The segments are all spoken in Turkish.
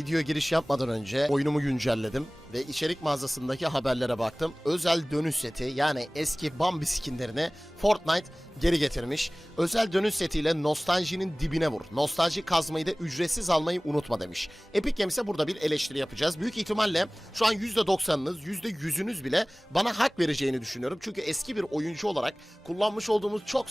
Video giriş yapmadan önce oyunumu güncelledim ve içerik mağazasındaki haberlere baktım. Özel dönüş seti yani eski Bambi skinlerini Fortnite geri getirmiş. Özel dönüş setiyle nostaljinin dibine vur. Nostalji kazmayı da ücretsiz almayı unutma demiş. Epic Games'e burada bir eleştiri yapacağız. Büyük ihtimalle şu an %90'ınız, %100'ünüz bile bana hak vereceğini düşünüyorum. Çünkü eski bir oyuncu olarak kullanmış olduğumuz çok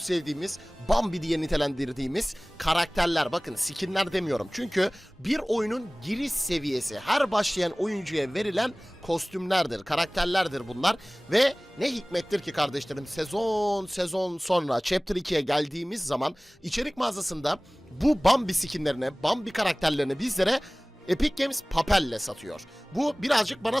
sevdiğimiz Bambi diye nitelendirdiğimiz karakterler bakın skinler demiyorum. Çünkü bir oyunun giriş seviyesi. Her başlayan oyuncuya verilen kostümlerdir, karakterlerdir bunlar. Ve ne hikmettir ki kardeşlerim sezon sezon sonra Chapter 2'ye geldiğimiz zaman içerik mağazasında bu Bambi skinlerine, Bambi karakterlerini bizlere Epic Games papelle satıyor. Bu birazcık bana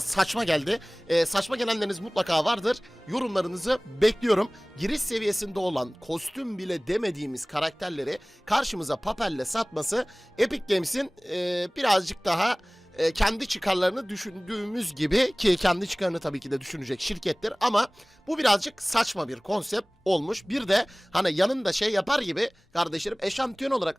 saçma geldi. Ee, saçma gelenleriniz mutlaka vardır. Yorumlarınızı bekliyorum. Giriş seviyesinde olan kostüm bile demediğimiz karakterleri karşımıza papelle satması Epic Games'in e, birazcık daha e, kendi çıkarlarını düşündüğümüz gibi ki kendi çıkarını tabii ki de düşünecek şirkettir ama bu birazcık saçma bir konsept olmuş. Bir de hani yanında şey yapar gibi kardeşlerim eşantiyon olarak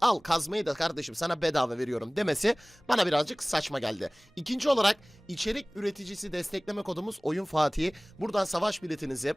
al kazmayı da kardeşim sana bedava veriyorum demesi bana birazcık saçma geldi. İkinci olarak içerik üreticisi destekleme kodumuz Oyun Fatih'i. Buradan savaş biletinizi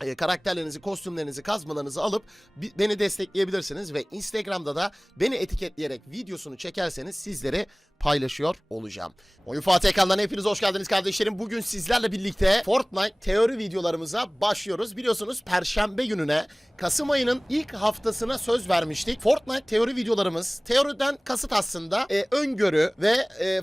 e, karakterlerinizi, kostümlerinizi, kazmalarınızı alıp beni destekleyebilirsiniz ve Instagram'da da beni etiketleyerek videosunu çekerseniz sizlere paylaşıyor olacağım. Oyun Fatih ekranlarına hepiniz hoş geldiniz kardeşlerim. Bugün sizlerle birlikte Fortnite teori videolarımıza başlıyoruz. Biliyorsunuz Perşembe gününe Kasım ayının ilk haftasına söz vermiştik. Fortnite teori videolarımız, teoriden kasıt aslında e, öngörü ve e,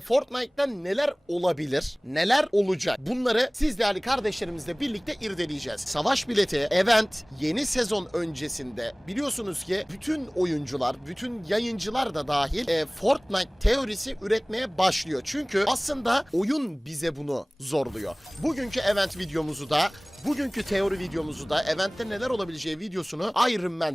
Fortnite'dan neler olabilir, neler olacak bunları siz değerli kardeşlerimizle birlikte irdeleyeceğiz. Savaş bileti, event, yeni sezon öncesinde biliyorsunuz ki bütün oyuncular, bütün yayıncılar da dahil e, Fortnite teorisi üretmeye başlıyor. Çünkü aslında oyun bize bunu zorluyor. Bugünkü event videomuzu da Bugünkü teori videomuzu da eventte neler olabileceği videosunu Iron Man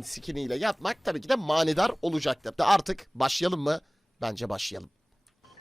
skiniyle yapmak tabii ki de manidar olacaktır. Artık başlayalım mı? Bence başlayalım.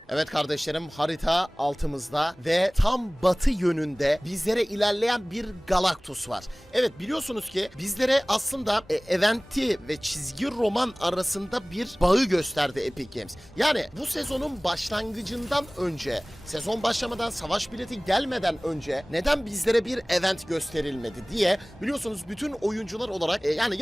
Evet kardeşlerim harita altımızda ve tam batı yönünde bizlere ilerleyen bir Galactus var. Evet biliyorsunuz ki bizlere aslında e, eventi ve çizgi roman arasında bir bağı gösterdi Epic Games. Yani bu sezonun başlangıcından önce, sezon başlamadan savaş bileti gelmeden önce neden bizlere bir event gösterilmedi diye biliyorsunuz bütün oyuncular olarak e, yani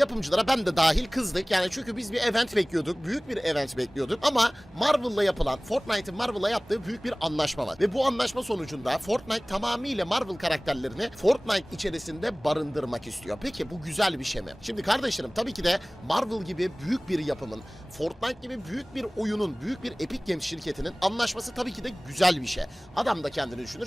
yapımcılara ben de dahil kızdık. Yani çünkü biz bir event bekliyorduk. Büyük bir event bekliyorduk ama Marvel'la yapılan Fortnite'ın Marvel'la yaptığı büyük bir anlaşma var. Ve bu anlaşma sonucunda Fortnite tamamıyla Marvel karakterlerini Fortnite içerisinde barındırmak istiyor. Peki bu güzel bir şey mi? Şimdi kardeşlerim tabii ki de Marvel gibi büyük bir yapımın, Fortnite gibi büyük bir oyunun, büyük bir Epic Games şirketinin anlaşması tabii ki de güzel bir şey. Adam da kendini düşünür,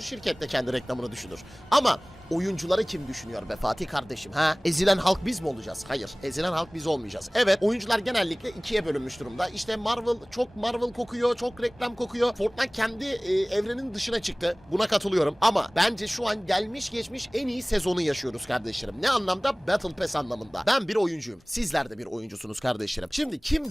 şirket de kendi reklamını düşünür. Ama oyuncuları kim düşünüyor be Fatih kardeşim? Ha? Ezilen halk biz mi olacağız? Hayır. Ezilen halk biz olmayacağız. Evet oyuncular genellikle ikiye bölünmüş durumda. İşte Marvel çok Marvel kokuyor, çok reklam kokuyor. Fortnite kendi e, evrenin dışına çıktı. Buna katılıyorum. Ama bence şu an gelmiş geçmiş en iyi sezonu yaşıyoruz kardeşlerim. Ne anlamda? Battle Pass anlamında. Ben bir oyuncuyum. Sizler de bir oyuncusunuz kardeşlerim. Şimdi kim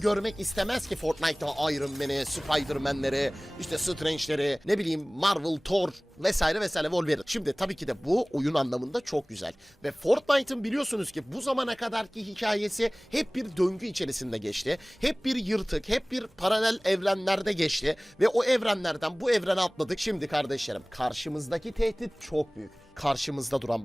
görmek istemez ki Fortnite'da Iron Man'i, Spider-Man'leri, işte Strange'leri, ne bileyim Marvel, Thor vesaire vesaire Wolverine. Şimdi tabii ki de bu oyun anlamında çok güzel. Ve Fortnite'ın biliyorsunuz ki bu zamana kadarki hikayesi hep bir döngü içerisinde geçti. Hep bir yırtık, hep bir paralel evrenlerde geçti. Ve o evrenlerden bu evrene atladık. Şimdi kardeşlerim karşımızdaki tehdit çok büyük karşımızda duran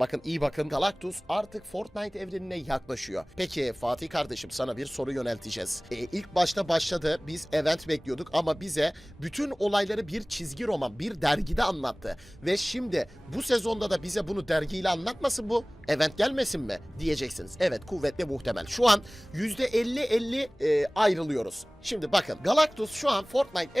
bakın iyi bakın Galactus artık Fortnite evrenine yaklaşıyor. Peki Fatih kardeşim sana bir soru yönelteceğiz. E, ilk başta başladı biz event bekliyorduk ama bize bütün olayları bir çizgi roman bir dergide anlattı. Ve şimdi bu sezonda da bize bunu dergiyle anlatmasın bu event gelmesin mi diyeceksiniz. Evet kuvvetli muhtemel. Şu an %50-50 e, ayrılıyoruz. Şimdi bakın Galactus şu an Fortnite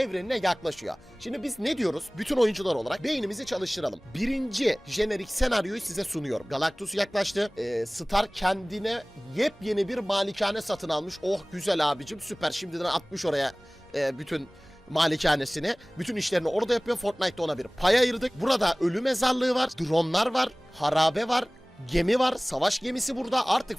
evrenine yaklaşıyor. Şimdi biz ne diyoruz? Bütün oyuncular olarak beynimizi çalıştıralım. Birinci jenerik senaryoyu size sunuyorum. Galactus yaklaştı. Ee, Star kendine yepyeni bir malikane satın almış. Oh güzel abicim süper. Şimdiden atmış oraya e, bütün malikanesini. Bütün işlerini orada yapıyor. Fortnite'da ona bir pay ayırdık. Burada ölü mezarlığı var. Dronlar var. Harabe var gemi var. Savaş gemisi burada. Artık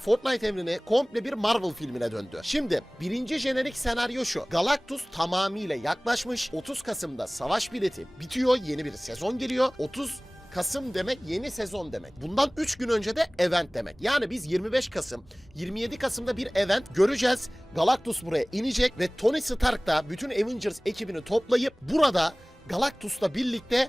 Fortnite evreni komple bir Marvel filmine döndü. Şimdi birinci jenerik senaryo şu. Galactus tamamıyla yaklaşmış. 30 Kasım'da savaş bileti bitiyor. Yeni bir sezon geliyor. 30 Kasım demek yeni sezon demek. Bundan 3 gün önce de event demek. Yani biz 25 Kasım, 27 Kasım'da bir event göreceğiz. Galactus buraya inecek ve Tony Stark da bütün Avengers ekibini toplayıp burada Galactus'la birlikte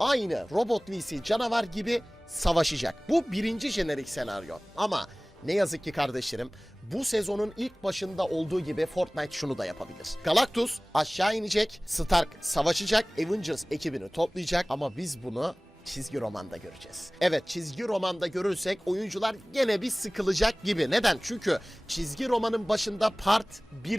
aynı Robot VC canavar gibi savaşacak. Bu birinci jenerik senaryo. Ama ne yazık ki kardeşlerim bu sezonun ilk başında olduğu gibi Fortnite şunu da yapabilir. Galactus aşağı inecek, Stark savaşacak, Avengers ekibini toplayacak ama biz bunu çizgi romanda göreceğiz. Evet çizgi romanda görürsek oyuncular gene bir sıkılacak gibi. Neden? Çünkü çizgi romanın başında part 1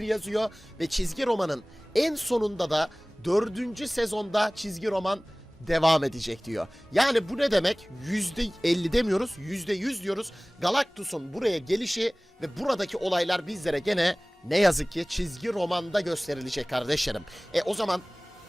yazıyor ve çizgi romanın en sonunda da dördüncü sezonda çizgi roman devam edecek diyor. Yani bu ne demek? %50 demiyoruz, %100 diyoruz. Galactus'un buraya gelişi ve buradaki olaylar bizlere gene ne yazık ki çizgi romanda gösterilecek kardeşlerim. E o zaman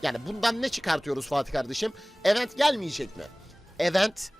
yani bundan ne çıkartıyoruz Fatih kardeşim? Event gelmeyecek mi? Event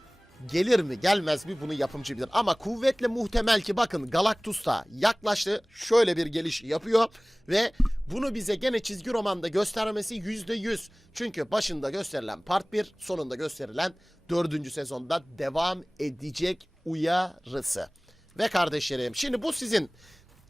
gelir mi gelmez mi bunu yapımcı bilir. Ama kuvvetle muhtemel ki bakın Galactus da yaklaştı. Şöyle bir geliş yapıyor ve bunu bize gene çizgi romanda göstermesi %100. Çünkü başında gösterilen part 1 sonunda gösterilen 4. sezonda devam edecek uyarısı. Ve kardeşlerim şimdi bu sizin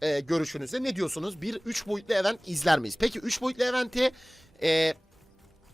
e, görüşünüzde ne diyorsunuz? Bir 3 boyutlu event izler miyiz? Peki 3 boyutlu eventi e,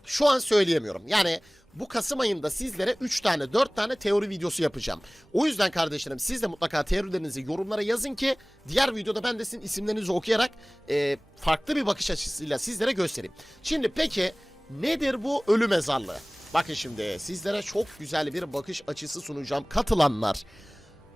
şu an söyleyemiyorum. Yani bu Kasım ayında sizlere 3 tane 4 tane teori videosu yapacağım. O yüzden kardeşlerim siz de mutlaka teorilerinizi yorumlara yazın ki diğer videoda ben de sizin isimlerinizi okuyarak e, farklı bir bakış açısıyla sizlere göstereyim. Şimdi peki nedir bu ölü mezarlığı? Bakın şimdi sizlere çok güzel bir bakış açısı sunacağım. Katılanlar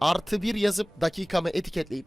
artı bir yazıp dakikamı etiketleyip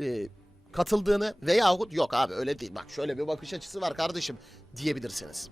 e, katıldığını veyahut yok abi öyle değil bak şöyle bir bakış açısı var kardeşim diyebilirsiniz.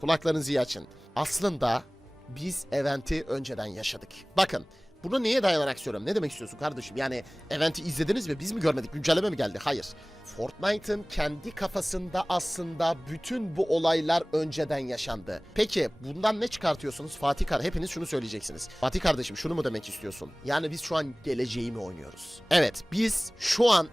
Kulaklarınızı açın. Aslında biz eventi önceden yaşadık. Bakın bunu neye dayanarak söylüyorum? Ne demek istiyorsun kardeşim? Yani eventi izlediniz mi? Biz mi görmedik? Güncelleme mi geldi? Hayır. Fortnite'ın kendi kafasında aslında bütün bu olaylar önceden yaşandı. Peki bundan ne çıkartıyorsunuz? Fatih Kar hepiniz şunu söyleyeceksiniz. Fatih kardeşim şunu mu demek istiyorsun? Yani biz şu an geleceği mi oynuyoruz? Evet biz şu an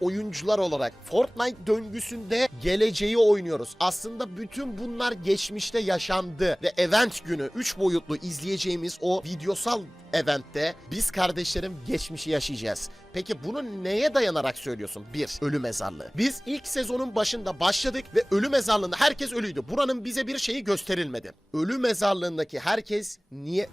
oyuncular olarak Fortnite döngüsünde geleceği oynuyoruz. Aslında bütün bunlar geçmişte yaşandı ve event günü 3 boyutlu izleyeceğimiz o videosal eventte biz kardeşlerim geçmişi yaşayacağız. Peki bunu neye dayanarak söylüyorsun? Bir, ölü mezarlığı. Biz ilk sezonun başında başladık ve ölü mezarlığında herkes ölüydü. Buranın bize bir şeyi gösterilmedi. Ölü mezarlığındaki herkes niye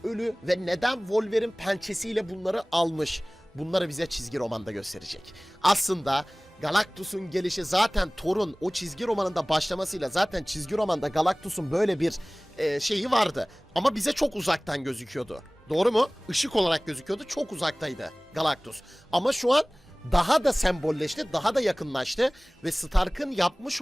ölü ve neden Wolverine pençesiyle bunları almış? Bunları bize çizgi romanda gösterecek. Aslında Galactus'un gelişi zaten Thor'un o çizgi romanında başlamasıyla zaten çizgi romanda Galactus'un böyle bir e, şeyi vardı. Ama bize çok uzaktan gözüküyordu. Doğru mu? Işık olarak gözüküyordu. Çok uzaktaydı Galactus. Ama şu an daha da sembolleşti, daha da yakınlaştı ve Stark'ın yapmış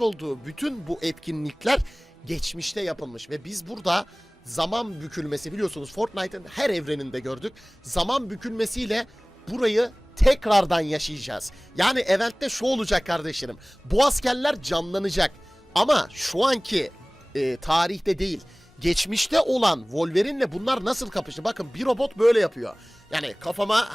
olduğu bütün bu etkinlikler geçmişte yapılmış ve biz burada zaman bükülmesi biliyorsunuz Fortnite'ın her evreninde gördük. Zaman bükülmesiyle burayı tekrardan yaşayacağız. Yani eventte şu olacak kardeşlerim. Bu askerler canlanacak. Ama şu anki e, tarihte değil. Geçmişte olan Wolverine'le bunlar nasıl kapıştı? Bakın bir robot böyle yapıyor. Yani kafama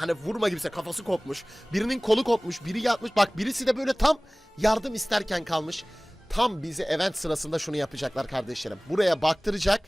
hani vurma gibiyse kafası kopmuş. Birinin kolu kopmuş, biri yatmış. Bak birisi de böyle tam yardım isterken kalmış. Tam bizi event sırasında şunu yapacaklar kardeşlerim. Buraya baktıracak.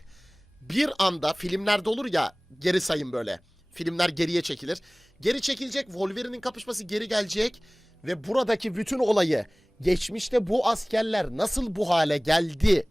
Bir anda filmlerde olur ya geri sayın böyle. Filmler geriye çekilir. Geri çekilecek. Wolverine'in kapışması geri gelecek. Ve buradaki bütün olayı geçmişte bu askerler nasıl bu hale geldi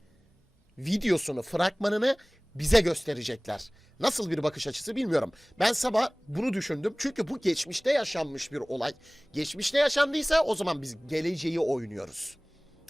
videosunu, fragmanını bize gösterecekler. Nasıl bir bakış açısı bilmiyorum. Ben sabah bunu düşündüm. Çünkü bu geçmişte yaşanmış bir olay. Geçmişte yaşandıysa o zaman biz geleceği oynuyoruz.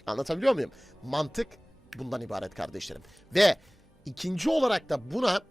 Anlatabiliyor muyum? Mantık bundan ibaret kardeşlerim. Ve ikinci olarak da buna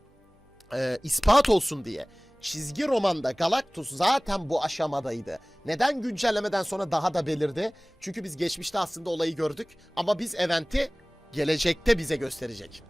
e, ispat olsun diye çizgi romanda Galactus zaten bu aşamadaydı. Neden güncellemeden sonra daha da belirdi? Çünkü biz geçmişte aslında olayı gördük ama biz eventi gelecekte bize gösterecek.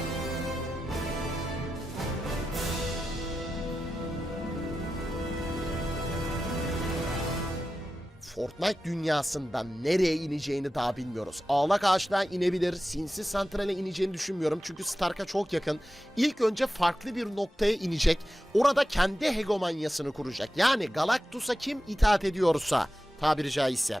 Fortnite dünyasından nereye ineceğini daha bilmiyoruz. Ağlak ağaçlığa inebilir, sinsi santrale ineceğini düşünmüyorum. Çünkü Stark'a çok yakın. İlk önce farklı bir noktaya inecek. Orada kendi hegemonyasını kuracak. Yani Galactus'a kim itaat ediyorsa tabiri caizse.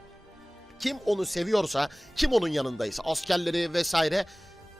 Kim onu seviyorsa, kim onun yanındaysa, askerleri vesaire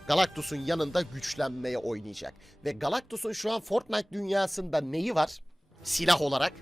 Galactus'un yanında güçlenmeye oynayacak. Ve Galactus'un şu an Fortnite dünyasında neyi var? Silah olarak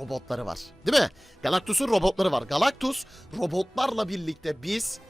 robotları var. Değil mi? Galactus'un robotları var. Galactus robotlarla birlikte biz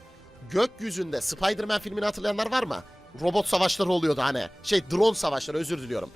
gökyüzünde Spider-Man filmini hatırlayanlar var mı? Robot savaşları oluyordu hani. Şey drone savaşları özür diliyorum.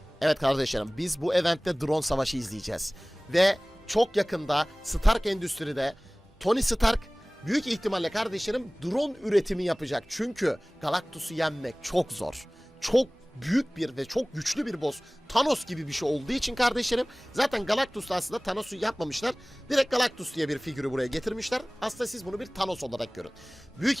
Evet kardeşlerim biz bu eventte drone savaşı izleyeceğiz. Ve çok yakında Stark Endüstri'de Tony Stark büyük ihtimalle kardeşlerim drone üretimi yapacak. Çünkü Galactus'u yenmek çok zor. Çok büyük bir ve çok güçlü bir boss. Thanos gibi bir şey olduğu için kardeşlerim zaten Galactus'ta aslında Thanos'u yapmamışlar. Direkt Galactus diye bir figürü buraya getirmişler. Aslında siz bunu bir Thanos olarak görün. Büyük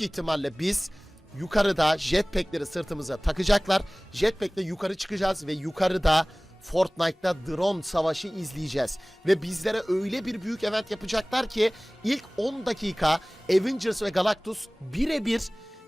ihtimalle biz yukarıda jetpack'leri sırtımıza takacaklar. Jetpack'le yukarı çıkacağız ve yukarıda Fortnite'da drone savaşı izleyeceğiz. Ve bizlere öyle bir büyük event yapacaklar ki ilk 10 dakika Avengers ve Galactus birebir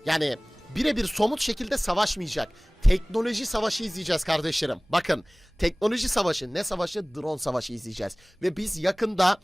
yani birebir somut şekilde savaşmayacak. Teknoloji savaşı izleyeceğiz kardeşlerim. Bakın teknoloji savaşı ne savaşı? Drone savaşı izleyeceğiz. Ve biz yakında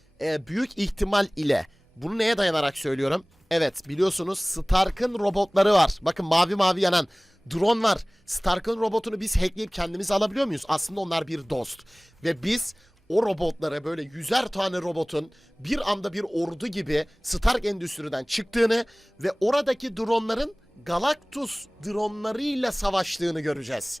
e, büyük ihtimal ile bunu neye dayanarak söylüyorum? Evet biliyorsunuz Stark'ın robotları var. Bakın mavi mavi yanan drone var. Stark'ın robotunu biz hackleyip kendimiz alabiliyor muyuz? Aslında onlar bir dost. Ve biz o robotlara böyle yüzer tane robotun bir anda bir ordu gibi Stark Endüstri'den çıktığını ve oradaki dronların Galactus dronlarıyla savaştığını göreceğiz.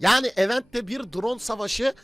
Yani eventte bir drone savaşı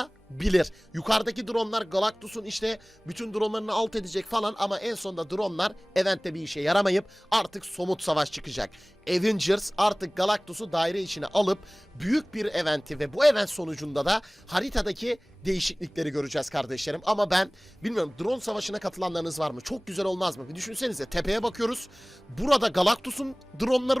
olabilir. Yukarıdaki dronlar Galactus'un işte bütün dronlarını alt edecek falan ama en sonunda dronlar eventte bir işe yaramayıp artık somut savaş çıkacak. Avengers artık Galactus'u daire içine alıp büyük bir eventi ve bu event sonucunda da haritadaki değişiklikleri göreceğiz kardeşlerim. Ama ben bilmiyorum drone savaşına katılanlarınız var mı? Çok güzel olmaz mı? Bir düşünsenize tepeye bakıyoruz. Burada Galactus'un dronları,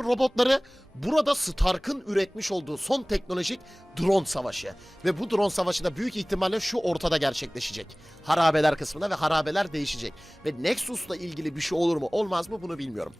robotları, burada Stark'ın üretmiş olduğu son teknolojik drone savaşı. Ve bu drone savaşı da büyük ihtimalle şu ortada gerçekleşecek. Harabeler kısmında ve harabeler değişecek. Ve Nexus'la ilgili bir şey olur mu olmaz mı bunu bilmiyorum.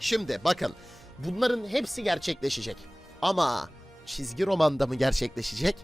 Şimdi bakın bunların hepsi gerçekleşecek. Ama çizgi romanda mı gerçekleşecek?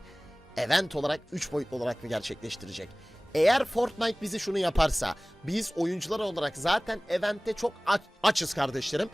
Event olarak 3 boyutlu olarak mı gerçekleştirecek? Eğer Fortnite bizi şunu yaparsa biz oyuncular olarak zaten eventte çok aç- açız kardeşlerim.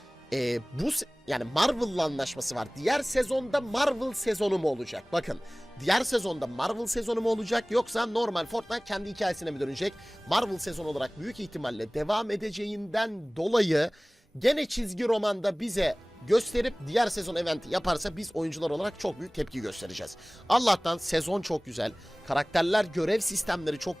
Ee, bu yani Marvel'la anlaşması var. Diğer sezonda Marvel sezonu mu olacak? Bakın diğer sezonda Marvel sezonu mu olacak yoksa normal Fortnite kendi hikayesine mi dönecek? Marvel sezon olarak büyük ihtimalle devam edeceğinden dolayı gene çizgi romanda bize gösterip diğer sezon eventi yaparsa biz oyuncular olarak çok büyük tepki göstereceğiz. Allah'tan sezon çok güzel. Karakterler, görev sistemleri çok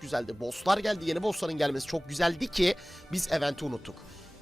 güzeldi. Bosslar geldi. Yeni bossların gelmesi çok güzeldi ki biz eventi unuttuk.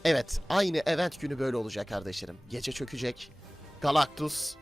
Evet, aynı event günü böyle olacak kardeşlerim. Gece çökecek. Galactus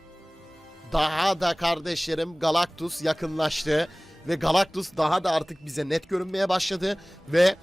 daha da kardeşlerim Galactus yakınlaştı ve Galactus daha da artık bize net görünmeye başladı ve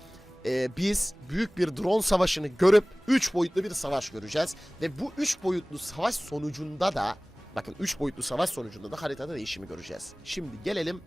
e, biz büyük bir drone savaşını görüp 3 boyutlu bir savaş göreceğiz ve bu 3 boyutlu savaş sonucunda da bakın 3 boyutlu savaş sonucunda da haritada değişimi göreceğiz. Şimdi gelelim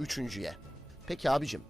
üçüncüye. Peki abicim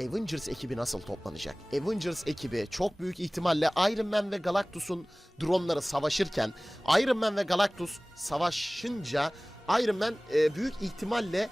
Avengers ekibi nasıl toplanacak? Avengers ekibi çok büyük ihtimalle Iron Man ve Galactus'un dronları savaşırken Iron Man ve Galactus savaşınca Iron Man e, büyük ihtimalle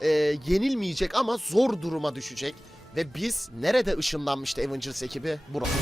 e, yenilmeyecek ama zor duruma düşecek. Ve biz nerede ışınlanmıştı Avengers ekibi? Burası.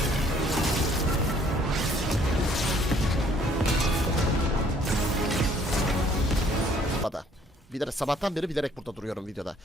Burada. Bilerek, sabahtan beri bilerek burada duruyorum videoda.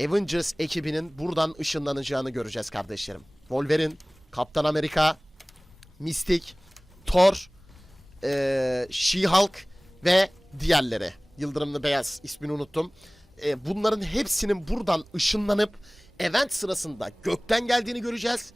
Avengers ekibinin buradan ışınlanacağını göreceğiz kardeşlerim. Wolverine, Kaptan Amerika, Mystic, Thor, eee She-Hulk ve diğerleri. Yıldırımlı Beyaz ismini unuttum. Eee, bunların hepsinin buradan ışınlanıp event sırasında gökten geldiğini göreceğiz.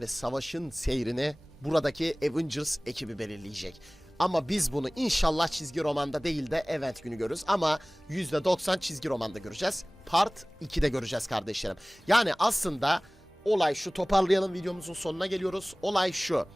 Ve savaşın seyrini buradaki Avengers ekibi belirleyecek. Ama biz bunu inşallah çizgi romanda değil de event günü görürüz. Ama %90 çizgi romanda göreceğiz. Part 2'de göreceğiz kardeşlerim. Yani aslında olay şu toparlayalım videomuzun sonuna geliyoruz. Olay şu.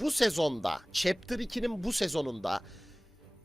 Bu sezonda Chapter 2'nin bu sezonunda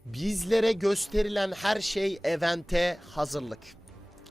bizlere gösterilen her şey evente hazırlık.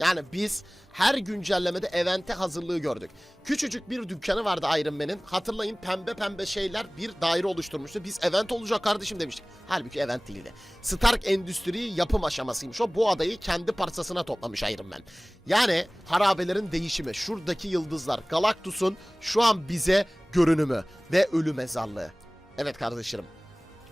Yani biz her güncellemede evente hazırlığı gördük. Küçücük bir dükkanı vardı Iron Man'in. Hatırlayın pembe pembe şeyler bir daire oluşturmuştu. Biz event olacak kardeşim demiştik. Halbuki event değildi. Stark Endüstri yapım aşamasıymış o. Bu adayı kendi parsasına toplamış Iron Man. Yani harabelerin değişimi, şuradaki yıldızlar, Galactus'un şu an bize görünümü ve ölü mezarlığı. Evet kardeşlerim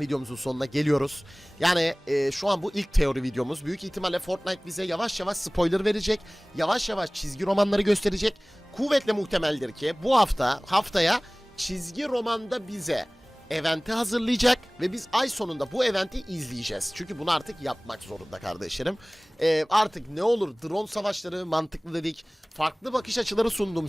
videomuzun sonuna geliyoruz. Yani e, şu an bu ilk teori videomuz. Büyük ihtimalle Fortnite bize yavaş yavaş spoiler verecek. Yavaş yavaş çizgi romanları gösterecek. Kuvvetle muhtemeldir ki bu hafta haftaya çizgi romanda bize eventi hazırlayacak ve biz ay sonunda bu eventi izleyeceğiz. Çünkü bunu artık yapmak zorunda kardeşlerim. E, artık ne olur drone savaşları mantıklı dedik. Farklı bakış açıları sundum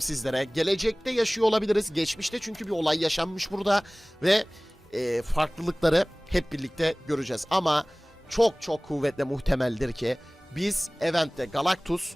sizlere. Gelecekte yaşıyor olabiliriz. Geçmişte çünkü bir olay yaşanmış burada ve e, farklılıkları hep birlikte göreceğiz. Ama çok çok kuvvetle muhtemeldir ki biz eventte Galactus,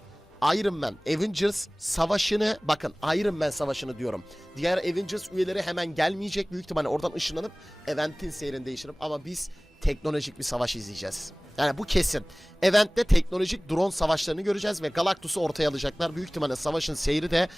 Iron Man, Avengers savaşını bakın Iron Man savaşını diyorum. Diğer Avengers üyeleri hemen gelmeyecek büyük ihtimalle oradan ışınlanıp eventin seyrini değiştirip ama biz teknolojik bir savaş izleyeceğiz. Yani bu kesin. Eventte teknolojik drone savaşlarını göreceğiz ve Galactus'u ortaya alacaklar. Büyük ihtimalle savaşın seyri de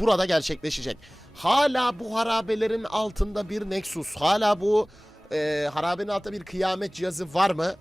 burada gerçekleşecek. Hala bu harabelerin altında bir Nexus, hala bu e, harabenin altında bir kıyamet cihazı var mı?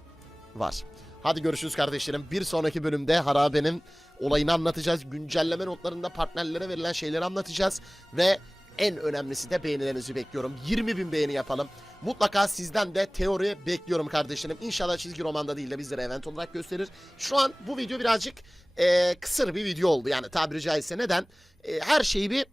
Var. Hadi görüşürüz kardeşlerim. Bir sonraki bölümde harabenin olayını anlatacağız. Güncelleme notlarında partnerlere verilen şeyleri anlatacağız. Ve en önemlisi de beğenilerinizi bekliyorum. 20 bin beğeni yapalım. Mutlaka sizden de teori bekliyorum kardeşlerim. İnşallah çizgi romanda değil de bizlere event olarak gösterir. Şu an bu video birazcık e, kısır bir video oldu. Yani tabiri caizse neden? E, her şeyi bir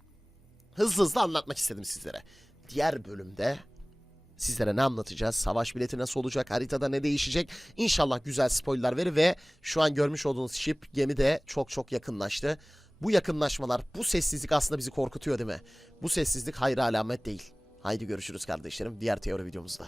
hızlı hızlı anlatmak istedim sizlere. Diğer bölümde sizlere ne anlatacağız? Savaş bileti nasıl olacak? Haritada ne değişecek? İnşallah güzel spoiler verir ve şu an görmüş olduğunuz ship gemi de çok çok yakınlaştı. Bu yakınlaşmalar, bu sessizlik aslında bizi korkutuyor değil mi? Bu sessizlik hayra alamet değil. Haydi görüşürüz kardeşlerim diğer teori videomuzda.